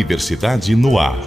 Universidade no Ar.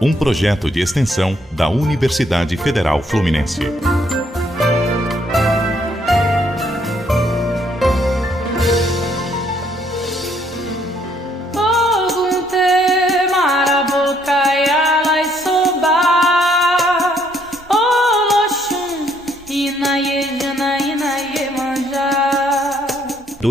Um projeto de extensão da Universidade Federal Fluminense.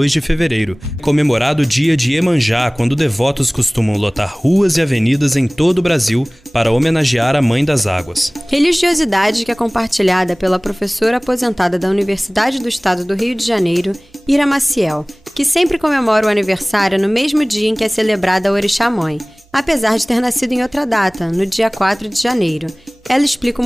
De fevereiro, comemorado o dia de Iemanjá, quando devotos costumam lotar ruas e avenidas em todo o Brasil para homenagear a Mãe das Águas. Religiosidade que é compartilhada pela professora aposentada da Universidade do Estado do Rio de Janeiro, Ira Maciel, que sempre comemora o aniversário no mesmo dia em que é celebrada a Orixá Mãe, apesar de ter nascido em outra data, no dia 4 de janeiro. Ela explica o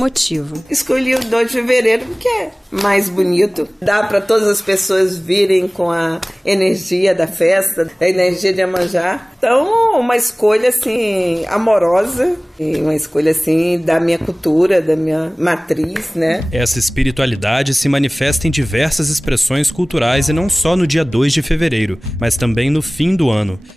motivo. Escolhi o 2 de fevereiro porque é mais bonito. Dá para todas as pessoas virem com a energia da festa, a energia de Amanjá. Então, uma escolha assim amorosa e uma escolha assim da minha cultura, da minha matriz, né? Essa espiritualidade se manifesta em diversas expressões culturais e não só no dia 2 de fevereiro, mas também no fim do ano.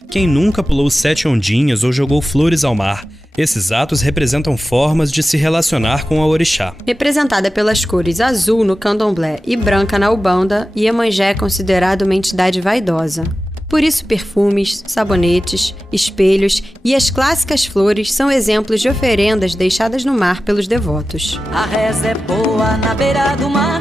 Quem nunca pulou sete ondinhas ou jogou flores ao mar? Esses atos representam formas de se relacionar com a orixá. Representada pelas cores azul no candomblé e branca na ubanda, Iemanjá é considerado uma entidade vaidosa. Por isso, perfumes, sabonetes, espelhos e as clássicas flores são exemplos de oferendas deixadas no mar pelos devotos. A reza é boa na beira do mar,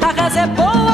a reza é boa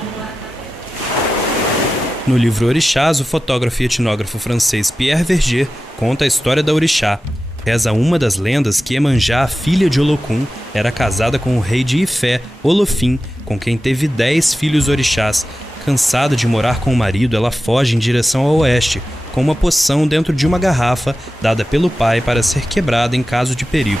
No livro Orixás, o fotógrafo e etnógrafo francês Pierre Verger conta a história da orixá. Reza uma das lendas que Emanjá, filha de Olocum, era casada com o rei de Ifé, Olofim, com quem teve dez filhos orixás. Cansada de morar com o marido, ela foge em direção ao oeste, com uma poção dentro de uma garrafa dada pelo pai para ser quebrada em caso de perigo.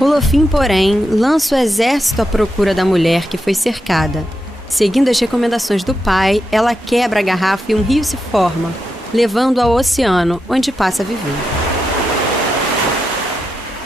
Olofim, porém, lança o exército à procura da mulher que foi cercada. Seguindo as recomendações do pai, ela quebra a garrafa e um rio se forma, levando ao oceano, onde passa a viver.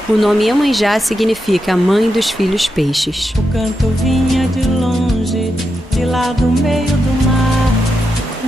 O nome Iemanjá significa mãe dos filhos peixes. O canto vinha de longe, de lá do meio do mar.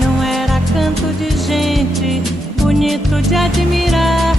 Não era canto de gente, bonito de admirar.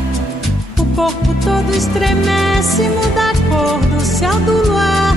O corpo todo estremece, muda a cor do céu do luar.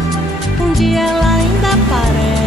Um dia ela ainda aparece,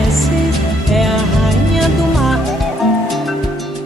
é a rainha do mar.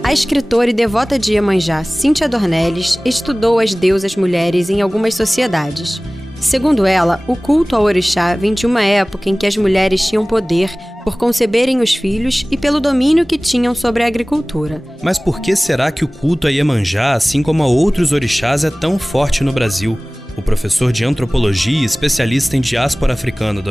A escritora e devota de Iemanjá, Cíntia Dornelles, estudou as deusas mulheres em algumas sociedades. Segundo ela, o culto ao orixá vem de uma época em que as mulheres tinham poder por conceberem os filhos e pelo domínio que tinham sobre a agricultura. Mas por que será que o culto a Iemanjá, assim como a outros orixás, é tão forte no Brasil? O professor de antropologia e especialista em diáspora africana da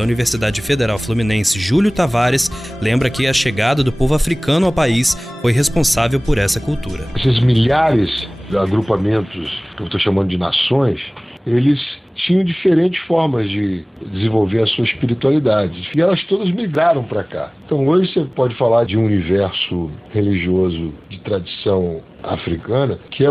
Universidade Federal Fluminense, Júlio Tavares, lembra que a chegada do povo africano ao país foi responsável por essa cultura. Esses milhares de agrupamentos que eu estou chamando de nações, eles tinham diferentes formas de desenvolver a sua espiritualidade. E elas todas migraram para cá. Então hoje você pode falar de um universo religioso de tradição africana que é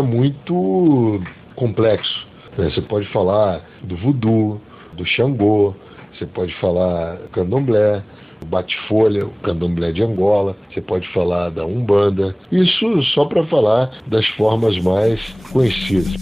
muito complexo. Né? Você pode falar do voodoo, do Xangô, você pode falar do candomblé, o bate-folha, o candomblé de Angola, você pode falar da Umbanda. Isso só para falar das formas mais conhecidas.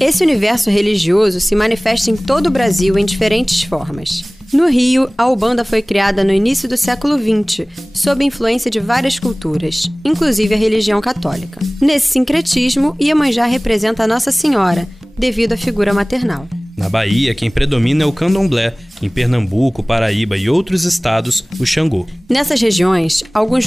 Esse universo religioso se manifesta em todo o Brasil em diferentes formas. No Rio, a Ubanda foi criada no início do século XX, sob influência de várias culturas, inclusive a religião católica. Nesse sincretismo, Iemanjá representa a Nossa Senhora, devido à figura maternal. Na Bahia, quem predomina é o candomblé. Em Pernambuco, Paraíba e outros estados, o Xangô. Nessas regiões, alguns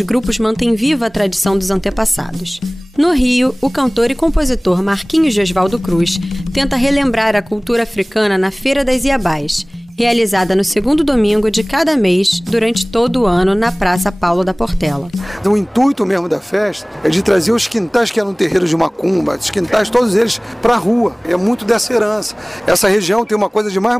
grupos mantêm viva a tradição dos antepassados. No Rio, o cantor e compositor Marquinhos de Oswaldo Cruz tenta relembrar a cultura africana na Feira das Iabás realizada no segundo domingo de cada mês durante todo o ano na Praça Paulo da Portela. O intuito mesmo da festa é de trazer os quintais que eram terreiros de macumba, os quintais todos eles para a rua. É muito dessa herança. Essa região tem uma coisa de mais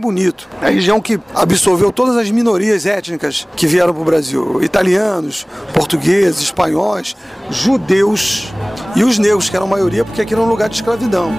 bonito. É a região que absorveu todas as minorias étnicas que vieram para o Brasil: italianos, portugueses, espanhóis, judeus e os negros, que eram a maioria porque aqui era um lugar de escravidão.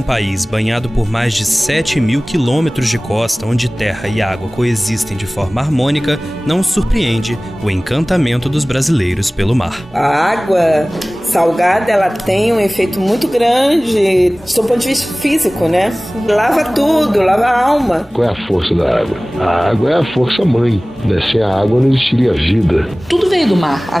País banhado por mais de 7 mil quilômetros de costa, onde terra e água coexistem de forma harmônica, não surpreende o encantamento dos brasileiros pelo mar. A água salgada ela tem um efeito muito grande do ponto de vista físico, né? Lava tudo, lava a alma. Qual é a força da água? A água é a força mãe. Né? Sem a água não existiria vida. Tudo veio do mar, a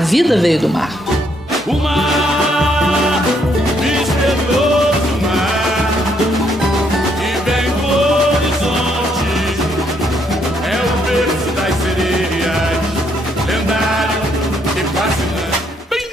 vida veio do mar. O mar,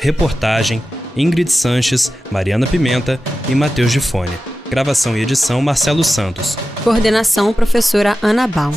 Reportagem Ingrid Sanches, Mariana Pimenta e Matheus Gifone. Gravação e edição Marcelo Santos. Coordenação professora Ana Baum.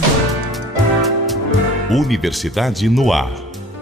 Universidade no Ar.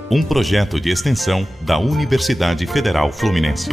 Um projeto de extensão da Universidade Federal Fluminense.